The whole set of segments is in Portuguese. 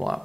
Vamos lá.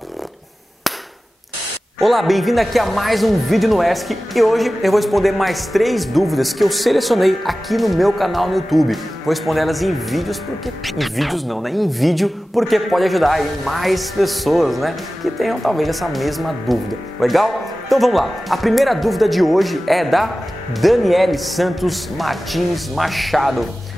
Olá, bem-vindo aqui a mais um vídeo no ESC e hoje eu vou responder mais três dúvidas que eu selecionei aqui no meu canal no YouTube. Vou responder elas em vídeos porque em vídeos não, né? Em vídeo porque pode ajudar aí mais pessoas, né? Que tenham talvez essa mesma dúvida. Legal? Então vamos lá. A primeira dúvida de hoje é da Daniele Santos Martins Machado.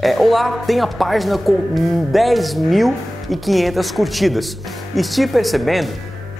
É, Olá, tenho a página com 10.500 curtidas. Estive percebendo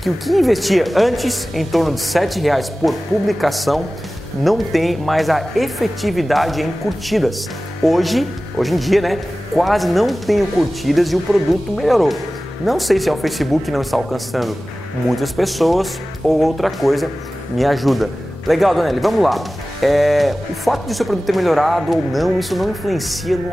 que o que investia antes em torno de R$ reais por publicação não tem mais a efetividade em curtidas. Hoje, hoje em dia, né, quase não tenho curtidas e o produto melhorou. Não sei se é o Facebook que não está alcançando muitas pessoas ou outra coisa me ajuda. Legal, Donelli, vamos lá. É, o fato de seu produto ter melhorado ou não, isso não influencia no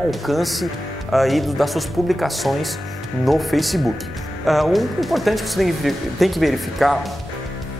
alcance aí das suas publicações no Facebook. Uh, um importante que você tem que verificar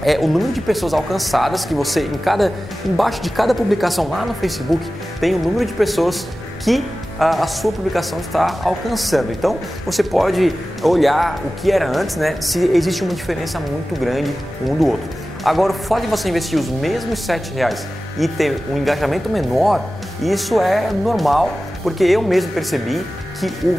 é o número de pessoas alcançadas que você em cada embaixo de cada publicação lá no Facebook tem o número de pessoas que a, a sua publicação está alcançando. Então você pode olhar o que era antes, né? Se existe uma diferença muito grande um do outro. Agora, fato de você investir os mesmos sete reais e ter um engajamento menor, isso é normal, porque eu mesmo percebi que o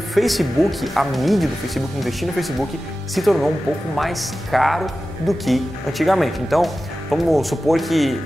Facebook, a mídia do Facebook, investir no Facebook, se tornou um pouco mais caro do que antigamente. Então, vamos supor que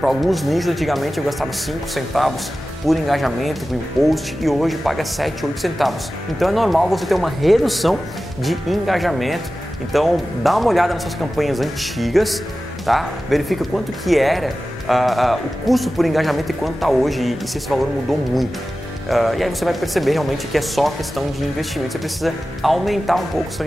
para alguns nichos antigamente eu gastava 5 centavos por engajamento, por post e hoje paga 7, 8 centavos. Então é normal você ter uma redução de engajamento. Então dá uma olhada nas suas campanhas antigas, tá? Verifica quanto que era uh, uh, o custo por engajamento e quanto está hoje e se esse valor mudou muito. Uh, e aí você vai perceber realmente que é só questão de investimento. Você precisa aumentar um pouco o seu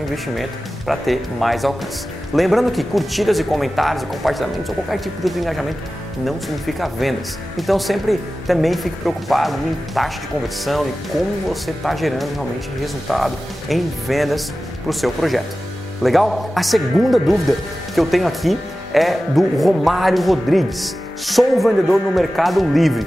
investimento para ter mais alcance. Lembrando que curtidas e comentários e compartilhamentos ou qualquer tipo de engajamento não significa vendas. Então sempre também fique preocupado em taxa de conversão e como você está gerando realmente resultado em vendas para o seu projeto. Legal? A segunda dúvida que eu tenho aqui é do Romário Rodrigues. Sou um vendedor no Mercado Livre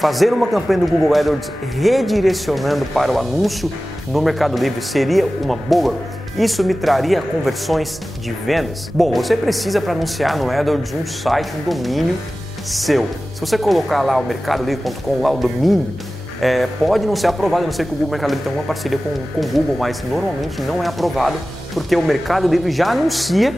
Fazer uma campanha do Google AdWords redirecionando para o anúncio no Mercado Livre seria uma boa? Isso me traria conversões de vendas? Bom, você precisa para anunciar no AdWords um site, um domínio seu. Se você colocar lá o mercadolivre.com, lá o domínio, é, pode não ser aprovado. Eu não sei que o Google Mercado Livre tem uma parceria com, com o Google, mas normalmente não é aprovado porque o Mercado Livre já anuncia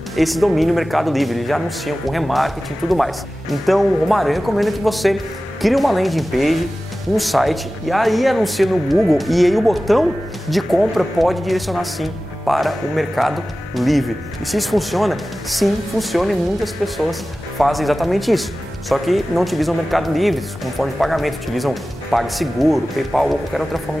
esse domínio Mercado Livre, eles já anunciam com remarketing e tudo mais. Então, Romário, eu recomendo que você cria uma landing page, um site e aí anuncia no Google e aí o botão de compra pode direcionar sim para o mercado livre. E se isso funciona? Sim, funciona e muitas pessoas fazem exatamente isso. Só que não utilizam o mercado livre como forma de pagamento, utilizam PagSeguro, PayPal ou qualquer outra forma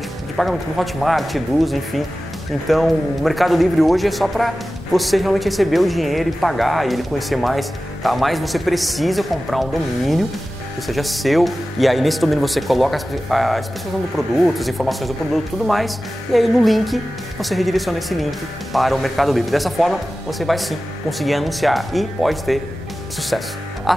de, pagamento, como Hotmart, Eduz, enfim. Então, o Mercado Livre hoje é só para você realmente receber o dinheiro e pagar e ele conhecer mais, tá? Mas você precisa comprar um domínio que seja seu, e aí nesse domínio você coloca a especificação do produto, as informações do produto tudo mais, e aí no link você redireciona esse link para o Mercado Livre. Dessa forma você vai sim conseguir anunciar e pode ter sucesso. A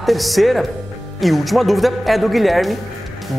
terceira e última dúvida é do Guilherme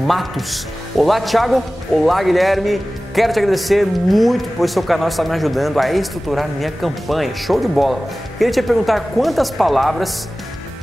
Matos. Olá, Thiago. Olá, Guilherme. Quero te agradecer muito, pois seu canal está me ajudando a estruturar minha campanha. Show de bola. Queria te perguntar quantas palavras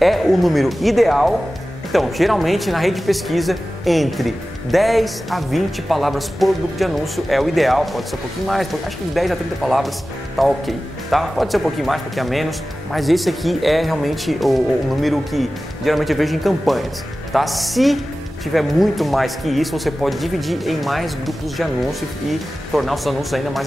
é o número ideal então, geralmente na rede de pesquisa, entre 10 a 20 palavras por grupo de anúncio é o ideal, pode ser um pouquinho mais, acho que de 10 a 30 palavras tá ok, tá? Pode ser um pouquinho mais, um pouquinho a menos, mas esse aqui é realmente o, o número que geralmente eu vejo em campanhas, tá? Se tiver muito mais que isso, você pode dividir em mais grupos de anúncios e tornar os anúncios ainda mais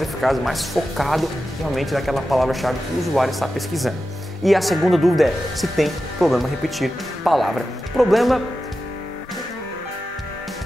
eficazes, mais focado realmente naquela palavra-chave que o usuário está pesquisando. E a segunda dúvida é se tem problema repetir palavra. Problema.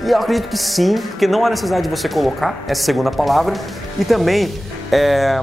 E eu acredito que sim, porque não há necessidade de você colocar essa segunda palavra. E também, é,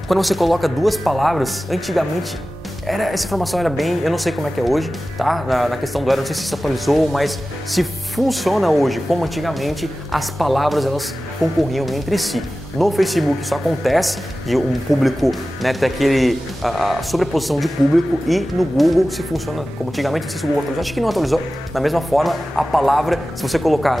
quando você coloca duas palavras, antigamente era, essa informação era bem, eu não sei como é que é hoje, tá? Na, na questão do era, não sei se se atualizou, mas se funciona hoje como antigamente, as palavras elas concorriam entre si. No Facebook isso acontece, de um público né, ter aquele a, a sobreposição de público e no Google se funciona como antigamente, não sei se o Google atualizou, acho que não atualizou. Da mesma forma, a palavra, se você colocar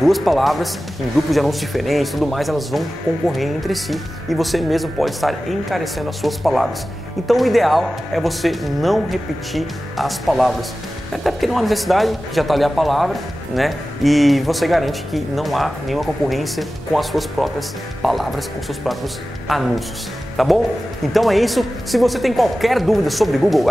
duas palavras em grupos de anúncios diferentes, tudo mais, elas vão concorrer entre si e você mesmo pode estar encarecendo as suas palavras. Então o ideal é você não repetir as palavras. Até porque não há necessidade, já está ali a palavra, né? E você garante que não há nenhuma concorrência com as suas próprias palavras, com seus próprios anúncios, tá bom? Então é isso. Se você tem qualquer dúvida sobre Google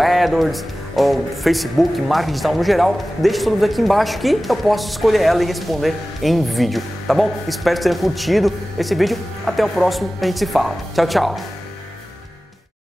AdWords ou Facebook, marketing digital no geral, deixe sua dúvida aqui embaixo que eu posso escolher ela e responder em vídeo, tá bom? Espero que tenha curtido esse vídeo. Até o próximo, a gente se fala. Tchau, tchau.